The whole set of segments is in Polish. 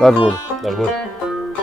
Dashwood. Dashwood.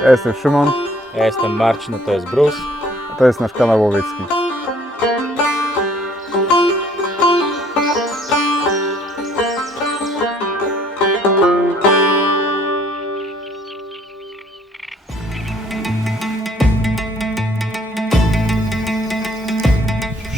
Ja jestem Szymon, Ja jestem Marcin, to jest Bruce. a to jest nasz kanał łowiecki.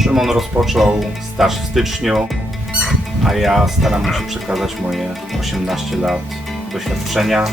Szymon rozpoczął staż w styczniu, a ja staram się przekazać moje 18 lat doświadczenia.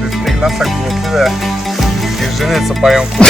W tych lasach było tyle zwierzyny, co pająków.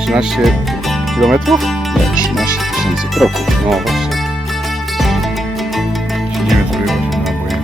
Trzynaście kilometrów? 13 tysięcy kroków. No właśnie. Siedzimy sobie właśnie na oboje.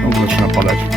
Znowu zaczyna padać.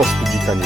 コスプ直。